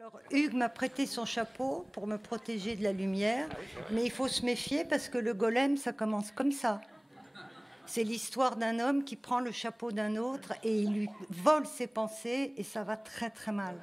Alors, Hugues m'a prêté son chapeau pour me protéger de la lumière, mais il faut se méfier parce que le golem, ça commence comme ça. C'est l'histoire d'un homme qui prend le chapeau d'un autre et il lui vole ses pensées et ça va très très mal.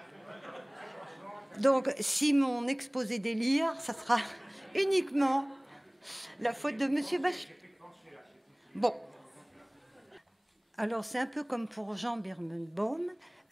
Donc, si mon exposé délire, ça sera uniquement la faute de Monsieur Bachelot. Bon. Alors, c'est un peu comme pour Jean Birmenbaum.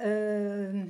Euh,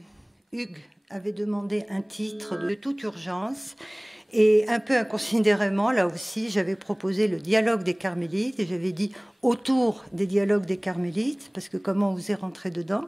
Hugues avait demandé un titre de toute urgence. Et un peu inconsidérément, là aussi, j'avais proposé le dialogue des carmélites et j'avais dit autour des dialogues des carmélites, parce que comment vous êtes rentré dedans.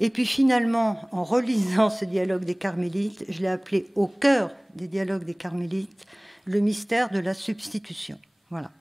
Et puis finalement, en relisant ce dialogue des carmélites, je l'ai appelé au cœur des dialogues des carmélites, le mystère de la substitution. Voilà.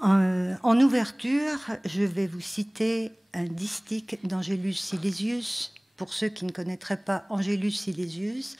En, ouverture, je vais vous citer un distique d'Angelus Silesius. Pour ceux qui ne connaîtraient pas Angelus Silesius,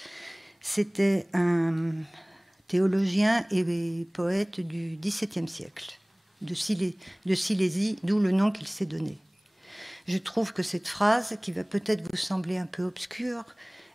c'était un théologien et poète du XVIIe siècle, de, Silésie, d'où le nom qu'il s'est donné je trouve que cette phrase, qui va peut-être vous sembler un peu obscure,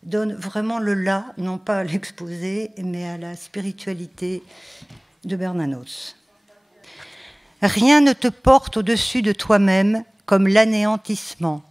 donne vraiment le là, non pas à l'exposé, mais à la spiritualité de Bernanos. Rien ne te porte au-dessus de toi-même comme l'anéantissement,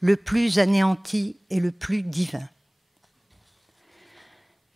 le plus anéanti et le plus divin.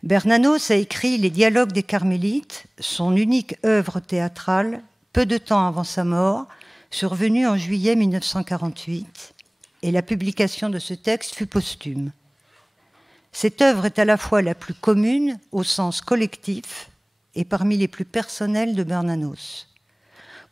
Bernanos a écrit Les Dialogues des Carmélites, son unique œuvre théâtrale, peu de temps avant sa mort, survenu en juillet 1948, et la publication de ce texte fut posthume. Cette œuvre est à la fois la plus commune au sens collectif et parmi les plus personnelles de Bernanos.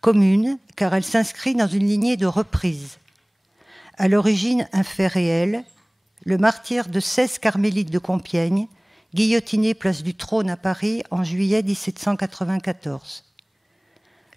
Commune car elle s'inscrit dans une lignée de reprises. À l'origine un fait réel, le martyr de 16 carmélites de Compiègne, guillotiné place du Trône à Paris en juillet 1794.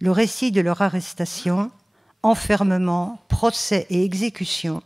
Le récit de leur arrestation, enfermement, procès et exécution,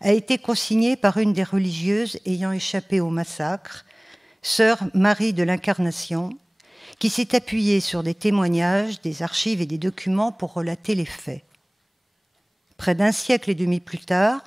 a été consigné par une des religieuses ayant échappé au massacre, sœur Marie de l'Incarnation, qui s'est appuyée sur des témoignages, des archives et des documents pour relater les faits. Près d'un siècle et demi plus tard,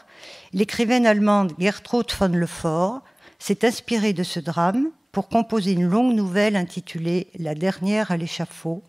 l'écrivaine allemande Gertrude von Lefort s'est inspirée de ce drame pour composer une longue nouvelle intitulée La dernière à l'échafaud,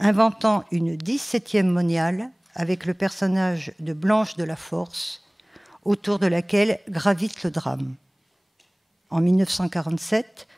inventant une 17e moniale avec le personnage de Blanche de la Force, autour de laquelle gravite le drame. En 1947,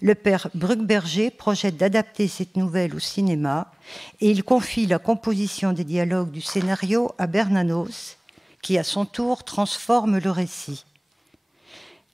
le père Bruckberger projette d'adapter cette nouvelle au cinéma et il confie la composition des dialogues du scénario à Bernanos, qui à son tour transforme le récit.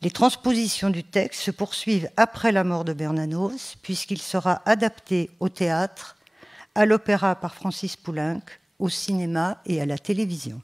Les transpositions du texte se poursuivent après la mort de Bernanos, puisqu'il sera adapté au théâtre, à l'opéra par Francis Poulenc, au cinéma et à la télévision.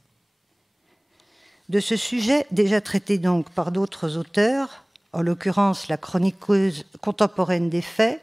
De ce sujet, déjà traité donc par d'autres auteurs, en l'occurrence la chroniqueuse contemporaine des faits,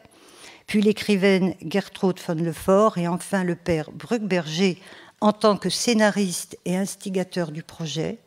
puis l'écrivaine Gertrude von Lefort et enfin le père Bruckberger en tant que scénariste et instigateur du projet,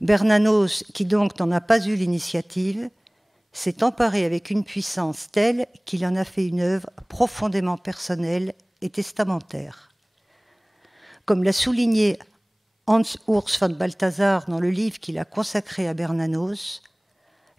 Bernanos, qui donc n'en a pas eu l'initiative, s'est emparé avec une puissance telle qu'il en a fait une œuvre profondément personnelle et testamentaire. Comme l'a souligné Hans Urs von Balthasar dans le livre qu'il a consacré à Bernanos,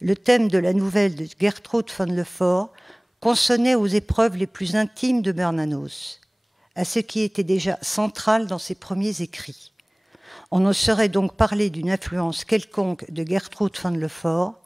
le thème de la nouvelle de Gertrude von Lefort consonnait aux épreuves les plus intimes de Bernanos, à ce qui était déjà central dans ses premiers écrits. On ne saurait donc parler d'une influence quelconque de Gertrude von Lefort.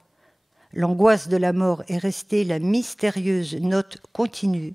L'angoisse de la mort est restée la mystérieuse note continue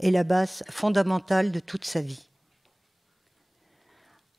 et la base fondamentale de toute sa vie.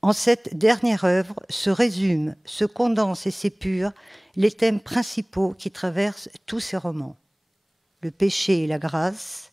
En cette dernière œuvre se résument, se condensent et s'épurent les thèmes principaux qui traversent tous ces romans. Le péché et la grâce,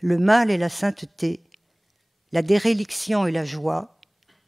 le mal et la sainteté, la déréliction et la joie,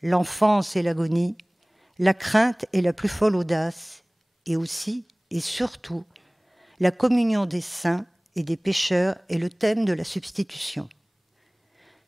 l'enfance et l'agonie, la crainte et la plus folle audace, et aussi et surtout la communion des saints et des pécheurs est le thème de la substitution.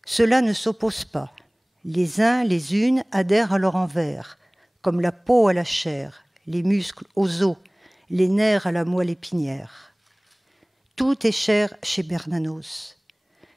Cela ne s'oppose pas, les uns, les unes adhèrent à leur envers, comme la peau à la chair, les muscles aux os, les nerfs à la moelle épinière. Tout est cher chez Bernanos,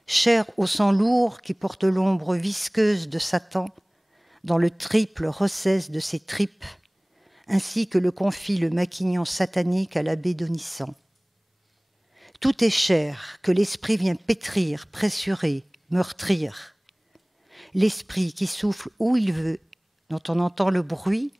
cher au sang lourd qui porte l'ombre visqueuse de Satan, dans le triple recesse de ses tripes, ainsi que le confie le maquignon satanique à l'abbé Donissant. Tout est cher que l'esprit vient pétrir, pressurer, meurtrir. L'esprit qui souffle où il veut, dont on entend le bruit,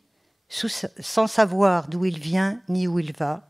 sans savoir d'où il vient ni où il va,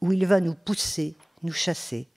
où il va nous pousser, nous chasser.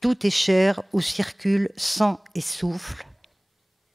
Tout est cher où circule sang et souffle.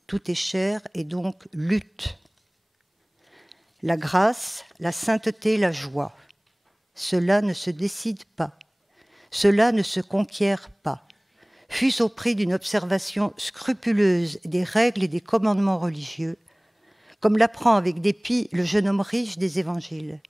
Tout est cher et donc lutte. La grâce, la sainteté, la joie. Cela ne se décide pas. Cela ne se conquiert pas. Fût-ce au prix d'une observation scrupuleuse des règles et des commandements religieux, comme l'apprend avec dépit le jeune homme riche des évangiles.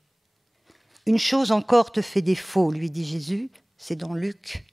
Une chose encore te fait défaut, lui dit Jésus, c'est dans Luc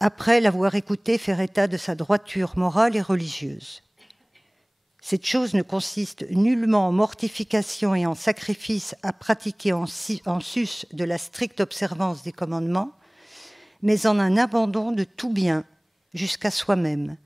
après l'avoir écouté faire état de sa droiture morale et religieuse. Cette chose ne consiste nullement en mortification et en sacrifice à pratiquer en, sus de la stricte observance des commandements, mais en un abandon de tout bien jusqu'à soi-même,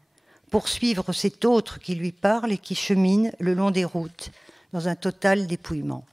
pour suivre cet autre qui lui parle et qui chemine le long des routes dans un total dépouillement.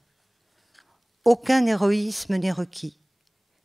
Aucun héroïsme n'est requis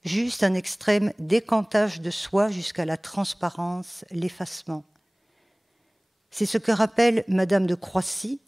juste un extrême décantage de soi jusqu'à la transparence, l'effacement. C'est ce que rappelle Madame de Croissy,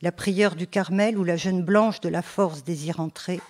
la prieure du Carmel ou la jeune blanche de la force désire entrer,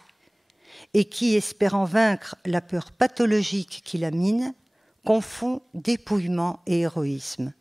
et qui, espérant vaincre la peur pathologique qui la mine, confond dépouillement et héroïsme.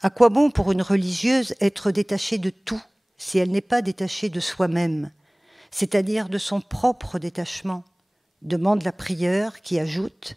À quoi bon pour une religieuse être détachée de tout si elle n'est pas détachée de soi-même, c'est-à-dire de son propre détachement demande la prieure qui ajoute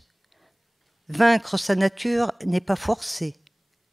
Vaincre sa nature n'est pas forcé,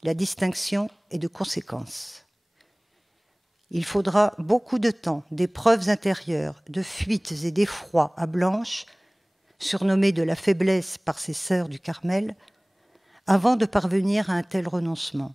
la distinction est de conséquence. Il faudra beaucoup de temps, d'épreuves intérieures, de fuites et d'effrois à Blanche, surnommée de la faiblesse par ses sœurs du Carmel, avant de parvenir à un tel renoncement,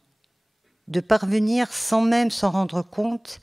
de parvenir sans même s'en rendre compte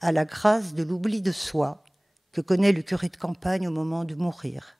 à la grâce de l'oubli de soi, que connaît le curé de campagne au moment de mourir.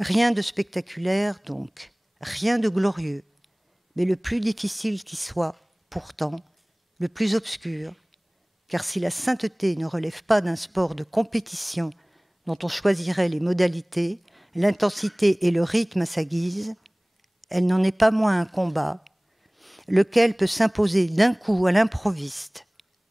Rien de spectaculaire, donc, rien de glorieux, mais le plus difficile qui soit, pourtant, le plus obscur, car si la sainteté ne relève pas d'un sport de compétition dont on choisirait les modalités, l'intensité et le rythme à sa guise, elle n'en est pas moins un combat, lequel peut s'imposer d'un coup à l'improviste,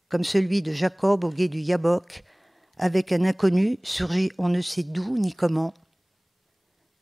comme celui de Jacob au guet du Yabok, avec un inconnu surgi on ne sait d'où ni comment.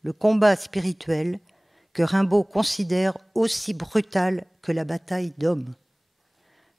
Le combat spirituel que Rimbaud considère aussi brutal que la bataille d'hommes.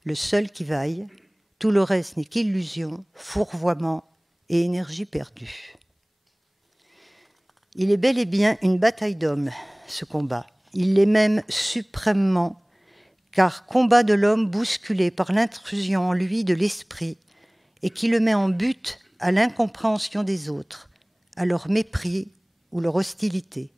Le seul qui vaille, tout le reste n'est qu'illusion, fourvoiement et énergie perdue. Il est bel et bien une bataille d'hommes, ce combat. Il l'est même suprêmement, car combat de l'homme bousculé par l'intrusion en lui de l'esprit et qui le met en but à l'incompréhension des autres, à leur mépris ou leur hostilité,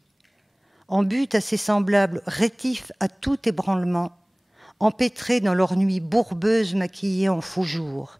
en but à ses semblables rétifs à tout ébranlement, empêtrés dans leur nuit bourbeuse maquillée en faux jour,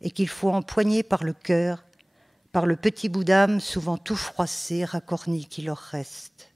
et qu'il faut empoigner par le cœur, par le petit bout d'âme souvent tout froissé, racorni qui leur reste.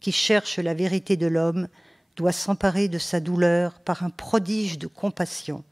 Qui cherche la vérité de l'homme doit s'emparer de sa douleur par un prodige de compassion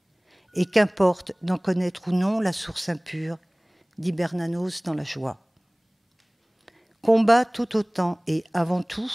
et qu'importe d'en connaître ou non la source impure, dit Bernanos dans la joie. Combat tout autant et avant tout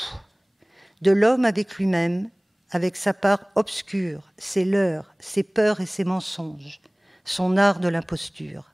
de l'homme avec lui-même, avec sa part obscure, ses leurres, ses peurs et ses mensonges, son art de l'imposture.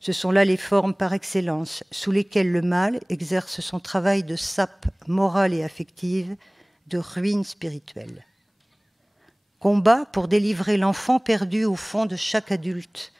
Ce sont là les formes par excellence sous lesquelles le mal exerce son travail de sape morale et affective, de ruine spirituelle combat pour délivrer l'enfant perdu au fond de chaque adulte,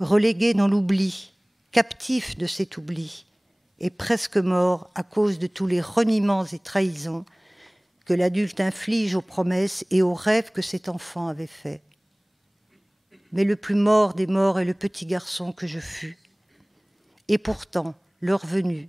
relégué dans l'oubli, captif de cet oubli, et presque mort à cause de tous les reniements et trahisons que l'adulte inflige aux promesses et aux rêves que cet enfant avait faits. Mais le plus mort des morts est le petit garçon que je fus. Et pourtant, l'heure venue,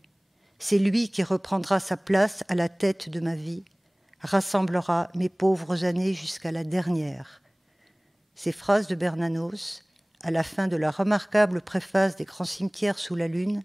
c'est lui qui reprendra sa place à la tête de ma vie rassemblera mes pauvres années jusqu'à la dernière. Ces phrases de Bernanos, à la fin de la remarquable préface des grands cimetières sous la lune,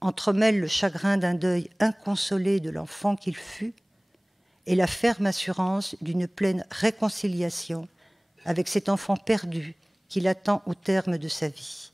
entremêlent le chagrin d'un deuil inconsolé de l'enfant qu'il fut et la ferme assurance d'une pleine réconciliation avec cet enfant perdu qu'il attend au terme de sa vie.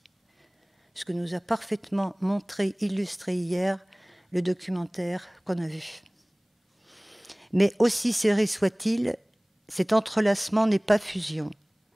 Ce que nous a parfaitement montré, illustré hier, le documentaire qu'on a vu. Mais aussi serré soit-il, cet entrelacement n'est pas fusion.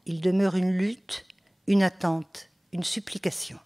Il demeure une lutte, une attente, une supplication.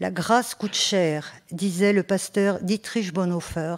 La grâce coûte cher, disait le pasteur Dietrich Bonhoeffer,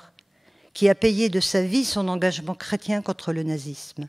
qui a payé de sa vie son engagement chrétien contre le nazisme.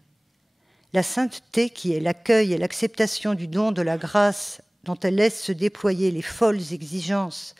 La sainteté, qui est l'accueil et l'acceptation du don de la grâce dont elle laisse se déployer les folles exigences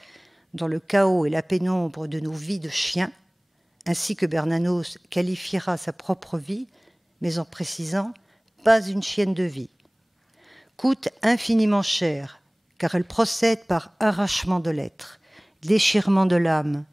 dans le chaos et la pénombre de nos vies de chiens, ainsi que Bernanos qualifiera sa propre vie, mais en précisant pas une chienne de vie, coûte infiniment cher, car elle procède par arrachement de l'être, déchirement de l'âme,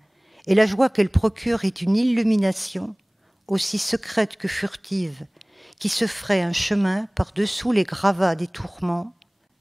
et la joie qu'elle procure est une illumination, aussi secrète que furtive, qui se ferait un chemin par-dessous les gravats des tourments,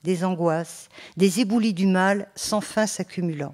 des angoisses, des éboulis du mal sans fin s'accumulant.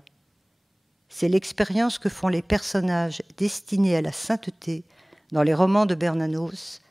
C'est l'expérience que font les personnages destinés à la sainteté dans les romans de Bernanos,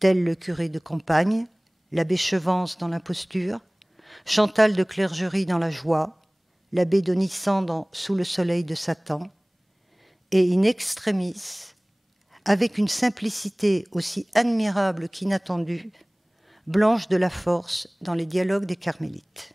tels le curé de campagne, l'abbé Chevance dans l'imposture, Chantal de Clergerie dans la joie, l'abbé Donissant dans Sous le soleil de Satan, et in extremis, avec une simplicité aussi admirable qu'inattendue, Blanche de la Force dans les dialogues des Carmélites.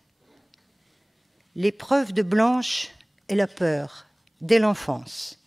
L'épreuve de Blanche et la peur, dès l'enfance.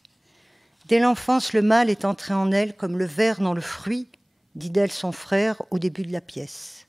Dès l'enfance, le mal est entré en elle comme le ver dans le fruit, dit d'elle son frère au début de la pièce.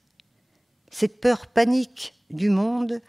Cette peur panique du monde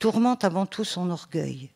tourmente avant tout son orgueil.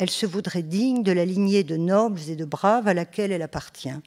Elle se voudrait digne de la lignée de nobles et de braves à laquelle elle appartient.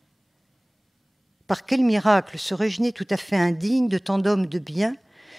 Par quel miracle serais-je tout à fait indigne de tant d'hommes de bien,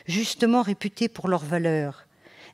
justement réputés pour leur valeur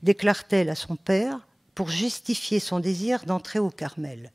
déclare-t-elle à son père, pour justifier son désir d'entrer au Carmel.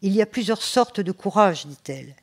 Il y a plusieurs sortes de courage, dit-elle,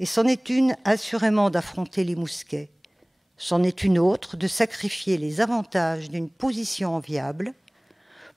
et c'en est une assurément d'affronter les mousquets. C'en est une autre de sacrifier les avantages d'une position enviable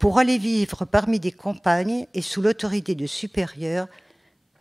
pour aller vivre parmi des compagnes et sous l'autorité de supérieurs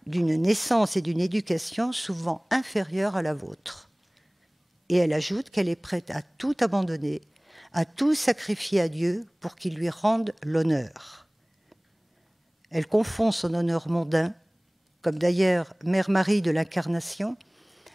d'une naissance et d'une éducation souvent inférieures à la vôtre. Et elle ajoute qu'elle est prête à tout abandonner a tout sacrifié à Dieu pour qu'il lui rende l'honneur. Elle confond son honneur mondain, comme d'ailleurs Mère Marie de l'Incarnation,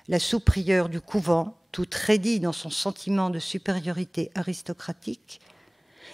la sous-prieure du couvent, toute raidie dans son sentiment de supériorité aristocratique,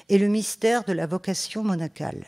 et le mystère de la vocation monacale.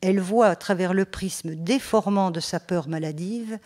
Elle voit à travers le prisme déformant de sa peur maladive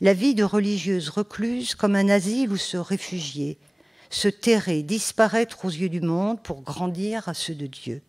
la vie de religieuse recluse comme un asile où se réfugier, se terrer, disparaître aux yeux du monde pour grandir à ceux de Dieu.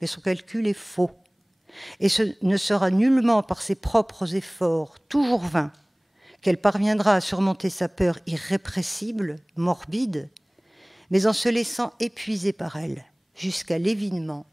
Mais son calcul est faux, et ce ne sera nullement par ses propres efforts, toujours vains, qu'elle parviendra à surmonter sa peur irrépressible, morbide, mais en se laissant épuiser par elle jusqu'à l'évinement,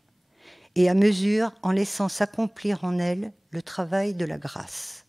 et à mesure en laissant s'accomplir en elle le travail de la grâce,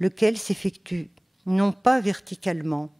lequel s'effectue non pas verticalement,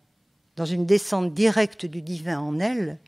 dans une descente directe du divin en elle,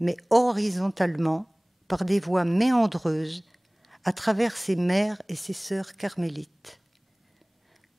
mais horizontalement par des voies méandreuses à travers ses mères et ses sœurs carmélites.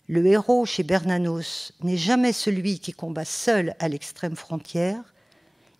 Le héros chez Bernanos n'est jamais celui qui combat seul à l'extrême frontière,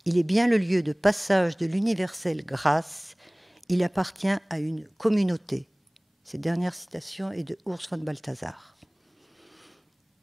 il est bien le lieu de passage de l'universelle grâce, il appartient à une communauté. Cette dernière citation est de Urs von Balthasar.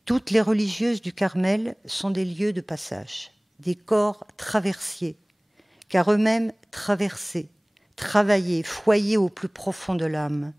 Toutes les religieuses du Carmel sont des lieux de passage, des corps traversiers, car eux-mêmes traversés, travaillés, foyés au plus profond de l'âme.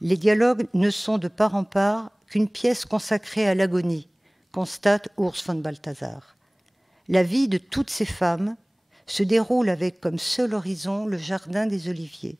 Les dialogues ne sont de part en part qu'une pièce consacrée à l'agonie, constate Urs von Balthasar. La vie de toutes ces femmes se déroule avec comme seul horizon le jardin des oliviers.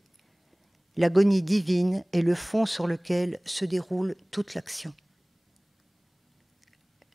L'agonie divine est le fond sur lequel se déroule toute l'action.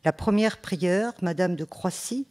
La première prieure, Madame de Croissy,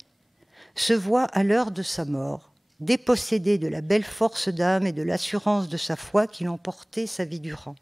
se voit à l'heure de sa mort, dépossédée de la belle force d'âme et de l'assurance de sa foi qui portée sa vie durant.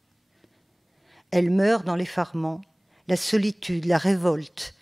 Elle meurt dans l'effarement, la solitude, la révolte,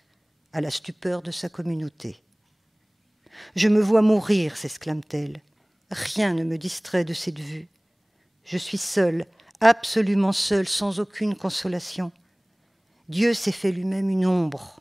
à la stupeur de sa communauté. Je me vois mourir, s'exclame-t-elle. Rien ne me distrait de cette vue. Je suis seule, absolument seule, sans aucune consolation. Dieu s'est fait lui-même une ombre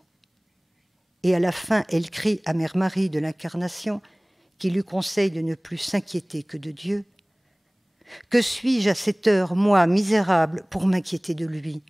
et à la fin elle crie à Mère Marie de l'Incarnation, qui lui conseille de ne plus s'inquiéter que de Dieu, que suis-je à cette heure, moi, misérable, pour m'inquiéter de lui?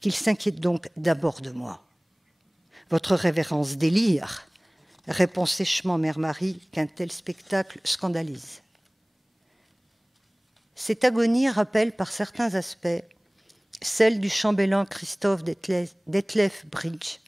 Qu'il s'inquiète donc d'abord de moi. Votre révérence délire, répond sèchement Mère Marie, qu'un tel spectacle scandalise. Cette agonie rappelle par certains aspects celle du chambellan Christophe d'Etlef Bridge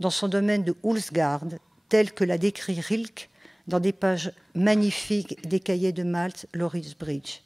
dans son domaine de Hulsgaard, tel que l'a décrit Rilke dans des pages magnifiques des cahiers de Malte, Loris Bridge.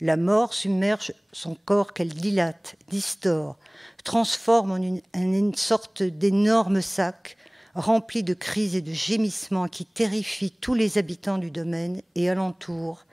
La mort submerge son corps qu'elle dilate, distord, transforme en une, en une sorte d'énorme sac rempli de cris et de gémissements qui terrifient tous les habitants du domaine et alentour,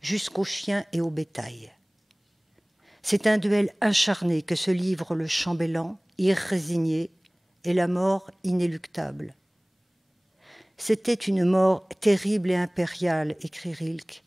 jusqu'aux chiens et au bétail. C'est un duel acharné que se livre le chambellan, irrésigné, et la mort inéluctable. C'était une mort terrible et impériale, écrit Rilke,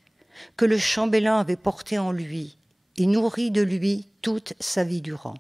que le chambellan avait portée en lui et nourri de lui toute sa vie durant.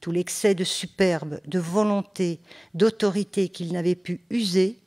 Tout l'excès de superbe, de volonté, d'autorité qu'il n'avait pu user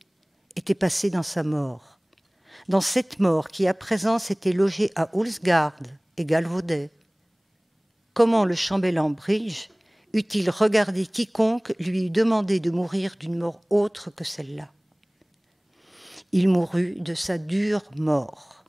était passé dans sa mort. Dans cette mort qui à présent s'était logée à Ulsgaard et galvaudait. Comment le chambellan Bridge eût-il regardé quiconque lui eût demandé de mourir d'une mort autre que celle-là? Il mourut de sa dure mort.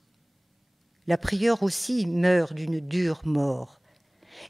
La prieure aussi meurt d'une dure mort,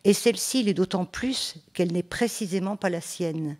et celle-ci l'est d'autant plus qu'elle n'est précisément pas la sienne,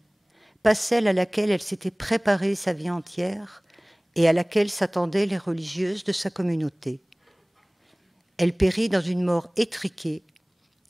pas celle à laquelle elle s'était préparée sa vie entière et à laquelle s'attendaient les religieuses de sa communauté. Elle périt dans une mort étriquée,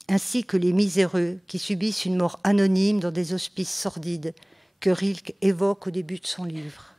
ainsi que les miséreux qui subissent une mort anonyme dans des hospices sordides que Rilke évoque au début de son livre.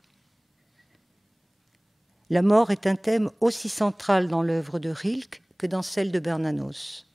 La mort est un thème aussi central dans l'œuvre de Rilke que dans celle de Bernanos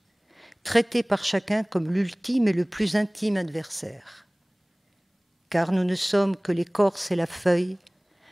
traité par chacun comme l'ultime et le plus intime adversaire. Car nous ne sommes que l'écorce et la feuille,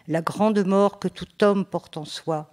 la grande mort que tout homme porte en soi,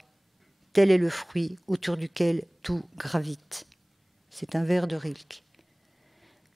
tel est le fruit autour duquel tout gravite. C'est un vers de Rilke.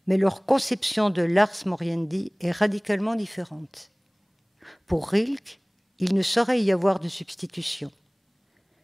Mais leur conception de l'ars moriendi est radicalement différente. Pour Rilke, il ne saurait y avoir de substitution.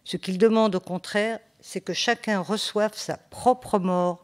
Ce qu'il demande au contraire, c'est que chacun reçoive sa propre mort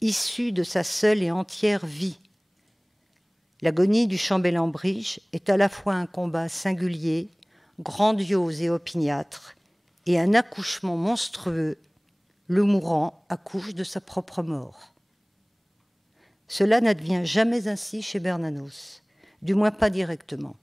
issue de sa seule et entière vie. L'agonie du chambellan Brige est à la fois un combat singulier, grandiose et opiniâtre, et un accouchement monstrueux. Le mourant accouche de sa propre mort. Cela n'advient jamais ainsi chez Bernanos, du moins pas directement.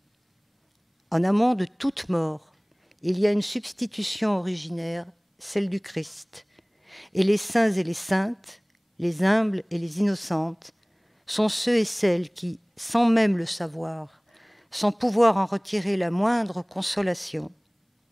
En amont de toute mort, il y a une substitution originaire, celle du Christ, et les saints et les saintes les humbles et les innocentes, sont ceux et celles qui, sans même le savoir, sans pouvoir en retirer la moindre consolation,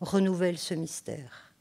renouvellent ce mystère.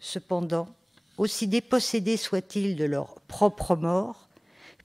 Cependant, aussi dépossédés soient-ils de leur propre mort,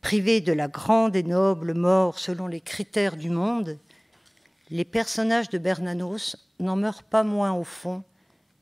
privés de la grande et noble mort selon les critères du monde, les personnages de Bernanos n'en meurent pas moins au fond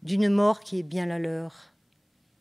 d'une mort qui est bien la leur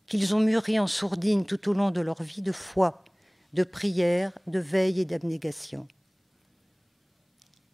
qu'ils ont mûri en sourdine tout au long de leur vie de foi, de prière, de veille et d'abnégation.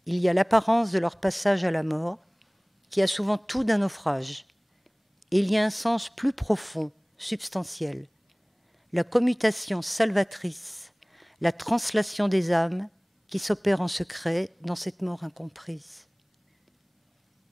Il y a l'apparence de leur passage à la mort, qui a souvent tout d'un naufrage, et il y a un sens plus profond, substantiel, la commutation salvatrice, la translation des âmes qui s'opère en secret dans cette mort incomprise.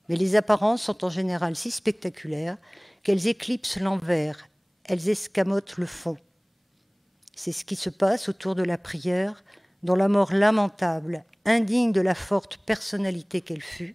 Mais les apparences sont en général si spectaculaires qu'elles éclipsent l'envers elles escamotent le fond. C'est ce qui se passe autour de la prière, dont la mort lamentable, indigne de la forte personnalité qu'elle fut,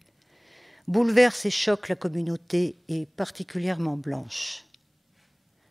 bouleverse et choque la communauté, et particulièrement Blanche.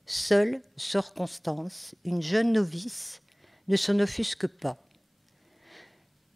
Seule sœur Constance, une jeune novice, ne s'en offusque pas.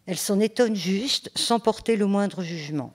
Elle s'en étonne juste, sans porter le moindre jugement.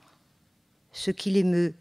Ce qui l'émeut,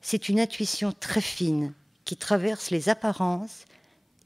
c'est une intuition très fine, qui traverse les apparences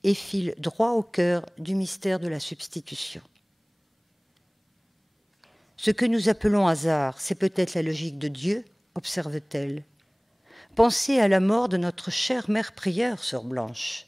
et file droit au cœur du mystère de la substitution. Ce que nous appelons hasard, c'est peut-être la logique de Dieu, observe-t-elle. Pensez à la mort de notre chère mère prière, sœur Blanche.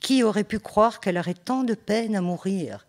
Qui aurait pu croire qu'elle aurait tant de peine à mourir,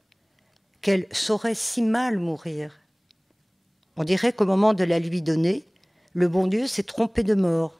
qu'elle saurait si mal mourir? On dirait qu'au moment de la lui donner, le bon Dieu s'est trompé de mort,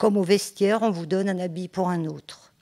comme au vestiaire on vous donne un habit pour un autre.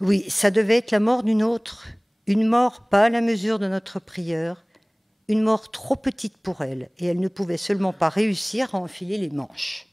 Oui, ça devait être la mort d'une autre, une mort pas à la mesure de notre prière, une mort trop petite pour elle, et elle ne pouvait seulement pas réussir à enfiler les manches.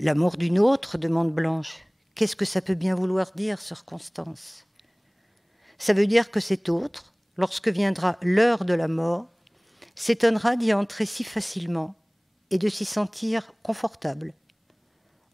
La mort d'une autre, demande Blanche. Qu'est-ce que ça peut bien vouloir dire, sœur Constance Ça veut dire que cet autre, lorsque viendra l'heure de la mort, s'étonnera d'y entrer si facilement et de s'y sentir confortable.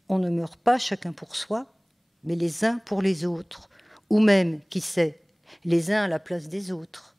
On ne meurt pas chacun pour soi, mais les uns pour les autres, ou même, qui sait, les uns à la place des autres.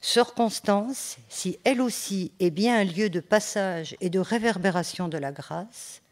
Sœur Constance, si elle aussi est bien un lieu de passage et de réverbération de la grâce,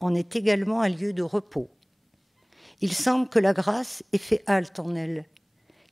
en est également un lieu de repos. Il semble que la grâce ait fait halte en elle,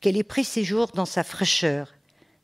qu'elle ait pris séjour dans sa fraîcheur,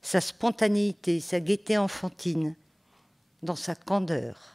sa spontanéité, sa gaieté enfantine, dans sa candeur.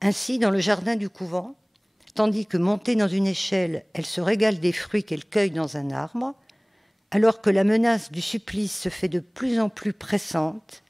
Ainsi, dans le jardin du couvent, tandis que montée dans une échelle, elle se régale des fruits qu'elle cueille dans un arbre, alors que la menace du supplice se fait de plus en plus pressante,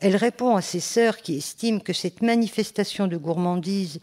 elle répond à ses sœurs qui estiment que cette manifestation de gourmandise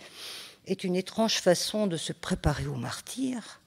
est une étrange façon de se préparer au martyr.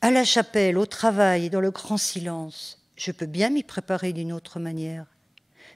À la chapelle, au travail et dans le grand silence, je peux bien m'y préparer d'une autre manière.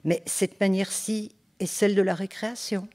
Mais cette manière-ci est celle de la récréation.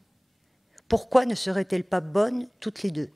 Pourquoi ne serait-elle pas bonne toutes les deux?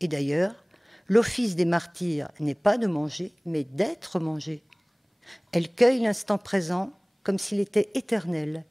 Et d'ailleurs, l'office des martyrs n'est pas de manger, mais d'être mangé. Elle cueille l'instant présent comme s'il était éternel.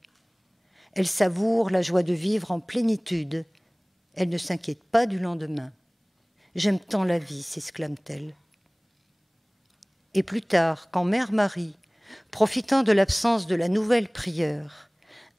Elle savoure la joie de vivre en plénitude. Elle ne s'inquiète pas du lendemain. J'aime tant la vie, s'exclame-t-elle. Et plus tard, quand Mère Marie, profitant de l'absence de la nouvelle prieure,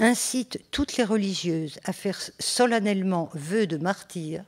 incite toutes les religieuses à faire solennellement vœu de martyr,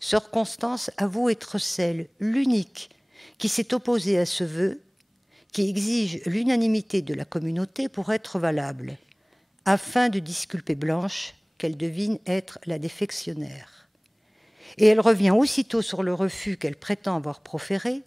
Sœur Constance avoue être celle, l'unique, qui s'est opposée à ce vœu, qui exige l'unanimité de la communauté pour être valable, afin de disculper Blanche, qu'elle devine être la défectionnaire. Et elle revient aussitôt sur le refus qu'elle prétend avoir proféré,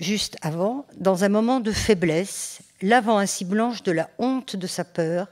juste avant, dans un moment de faiblesse, lavant ainsi Blanche de la honte de sa peur,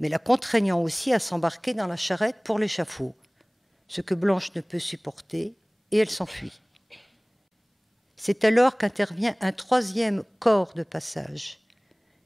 mais la contraignant aussi à s'embarquer dans la charrette pour l'échafaud, ce que Blanche ne peut supporter, et elle s'enfuit. C'est alors qu'intervient un troisième corps de passage,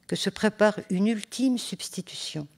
que se prépare une ultime substitution,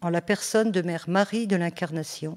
en la personne de Mère Marie de l'Incarnation,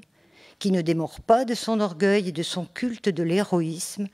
qui ne démord pas de son orgueil et de son culte de l'héroïsme,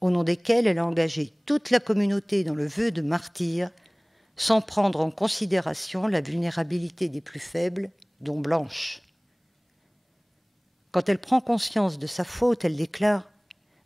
au nom desquels elle a engagé toute la communauté dans le vœu de martyr, sans prendre en considération la vulnérabilité des plus faibles, dont Blanche. Quand elle prend conscience de sa faute, elle déclare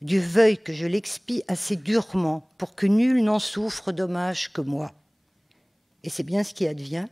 Dieu veuille que je l'expie assez durement pour que nul n'en souffre dommage que moi. Et c'est bien ce qui advient,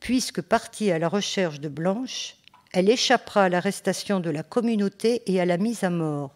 puisque partie à la recherche de Blanche, elle échappera à l'arrestation de la communauté et à la mise à mort,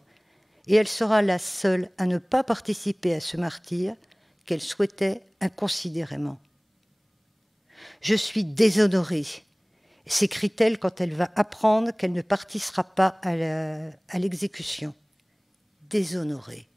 et elle sera la seule à ne pas participer à ce martyr qu'elle souhaitait inconsidérément. Je suis déshonorée, s'écrie-t-elle quand elle va apprendre qu'elle ne participera pas à l'exécution. Déshonorée.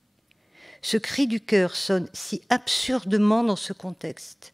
Ce cri du cœur sonne si absurdement dans ce contexte.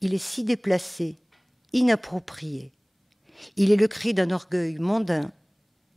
Il est si déplacé, inapproprié. Il est le cri d'un orgueil mondain,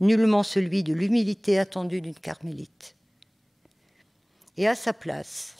nullement celui de l'humilité attendue d'une carmélite. Et à sa place,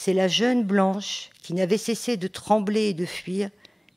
c'est la jeune Blanche, qui n'avait cessé de trembler et de fuir,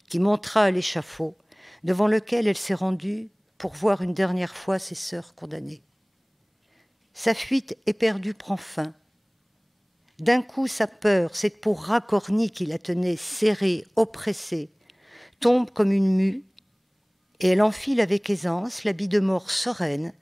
qui montra l'échafaud, devant lequel elle s'est rendue pour voir une dernière fois ses sœurs condamnées. Sa fuite éperdue prend fin. D'un coup, sa peur, cette peau racornie qui la tenait serrée, oppressée, tombe comme une mue et elle enfile avec aisance l'habit de mort sereine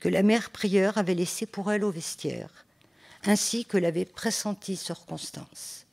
que la mère prieure avait laissé pour elle au vestiaire, ainsi que l'avait pressenti Sœur Constance.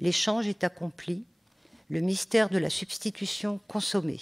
L'échange est accompli, le mystère de la substitution consommé,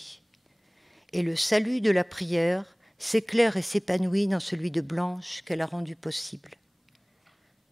et le salut de la prière s'éclaire et s'épanouit dans celui de Blanche qu'elle a rendu possible.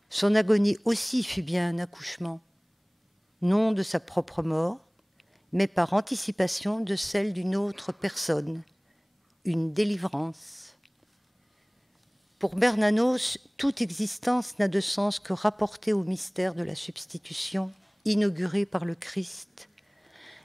Son agonie aussi fut bien un accouchement, non de sa propre mort, mais par anticipation de celle d'une autre personne, une délivrance. Pour Bernanos, toute existence n'a de sens que rapportée au mystère de la substitution inaugurée par le Christ,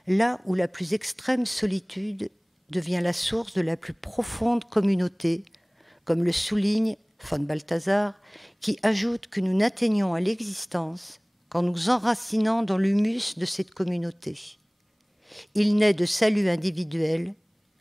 là où la plus extrême solitude devient la source de la plus profonde communauté, comme le souligne von Balthasar, qui ajoute que nous n'atteignons à l'existence qu'en nous enracinant dans l'humus de cette communauté. Il n'est de salut individuel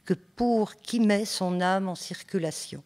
que pour qui met son âme en circulation,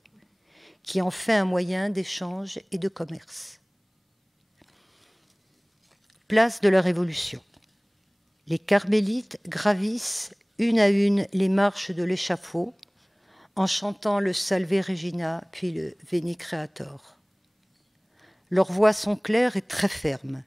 qui en fait un moyen d'échange et de commerce. Place de la Révolution. Les carmélites gravissent une à une les marches de l'échafaud en chantant le Salve Regina puis le Veni Creator. Leurs voix sont claires et très fermes.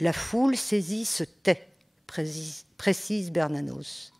La foule saisie se tait, précise Bernanos.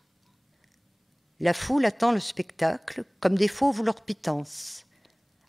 La foule attend le spectacle comme des fauves leur pitance.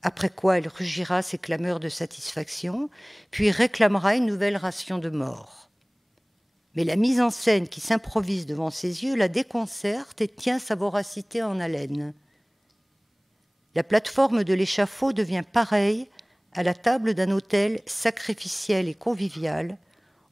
Après quoi elle rugira ses clameurs de satisfaction, puis réclamera une nouvelle ration de mort. Mais la mise en scène qui s'improvise devant ses yeux la déconcerte et tient sa voracité en haleine. La plateforme de l'échafaud devient pareille à la table d'un hôtel sacrificiel et convivial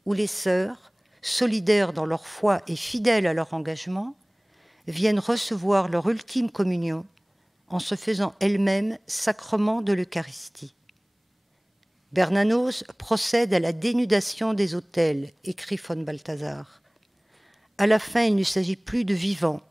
où les sœurs, solidaires dans leur foi et fidèles à leur engagement, viennent recevoir leur ultime communion en se faisant elles-mêmes sacrement de l'Eucharistie. Bernanos procède à la dénudation des autels, écrit von Balthasar. À la fin, il ne s'agit plus de vivants,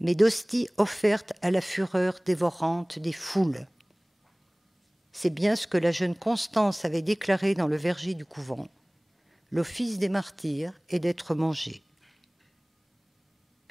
mais d'hosties offertes à la fureur dévorante des foules. C'est bien ce que la jeune Constance avait déclaré dans le verger du couvent. L'office des martyrs est d'être mangé.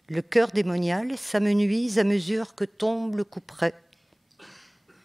Le cœur démonial s'amenuise à mesure que tombe le couperet.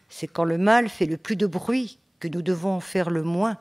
C'est quand le mal fait le plus de bruit que nous devons en faire le moins,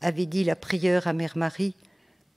avait dit la prieure à Mère Marie,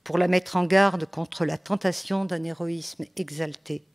pour la mettre en garde contre la tentation d'un héroïsme exalté.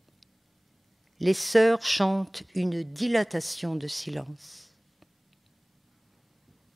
Les sœurs chantent une dilatation de silence.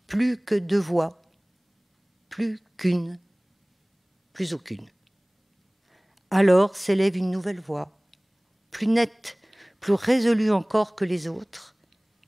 Plus que deux voix, plus qu'une, plus aucune. Alors s'élève une nouvelle voix, plus nette, plus résolue encore que les autres,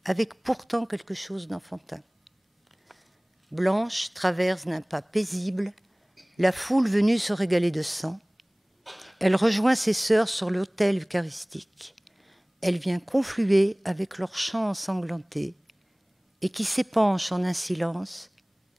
avec pourtant quelque chose d'enfantin. Blanche traverse d'un pas paisible la foule venue se régaler de sang. Elle rejoint ses sœurs sur l'autel eucharistique. Elle vient confluer avec leurs chants ensanglantés et qui s'épanchent en un silence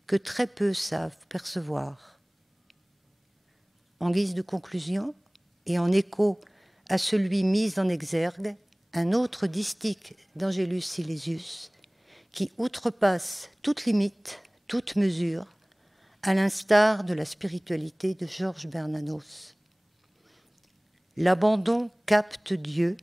que très peu savent percevoir. En guise de conclusion, et en écho à celui mis en exergue, un autre distique d'Angelus Silesius, qui outrepasse toute limite, toute mesure, à l'instar de la spiritualité de Georges Bernanos. L'abandon capte Dieu,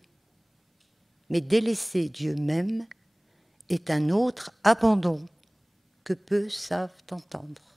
mais délaisser Dieu même est un autre abandon que peu savent entendre.